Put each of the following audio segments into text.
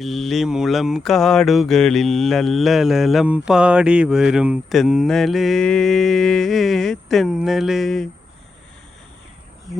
ഇല്ലിമുളം കാടുകളിൽ അല്ലലലം പാടി വരും തെന്നലേ തെന്നലേ.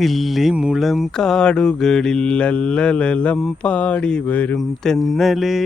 ഇല്ലിമുളം കാടുകളിൽ അല്ലലലം പാടി വരും തെന്നലേ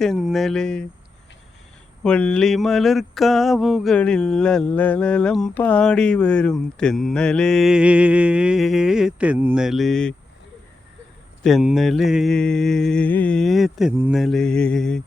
തെന്നലേ. വള്ളിമലർക്കാവുകളിൽ അല്ലലലം പാടി വരും തെന്നലേ തെന്നലേ. തെന്നലേ തെന്നലേ.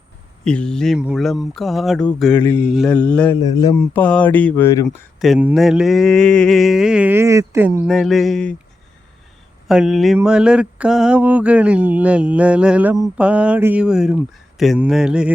ഇല്ലിമുളം കാടുകളിൽ അല്ലലലം പാടി വരും. തെന്നലേ തെന്നലേ. അള്ളിമലർക്കാവുകളിൽ അല്ലലലം പാടി വരും. തെന്നലേ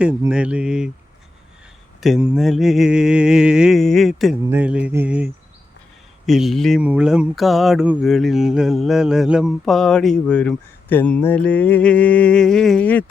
തെന്നലേ. തെന്നലേ തെന്നലേ. ഇല്ലിമുളം കാടുകളിൽ നല്ലലം പാടി വരും തെന്നലേ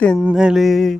തെന്നലേ.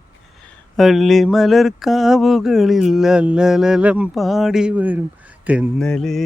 അള്ളിമലർക്കാവുകളിൽ നല്ലലം പാടി വരും തെന്നലേ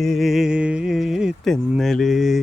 തെന്നലേ.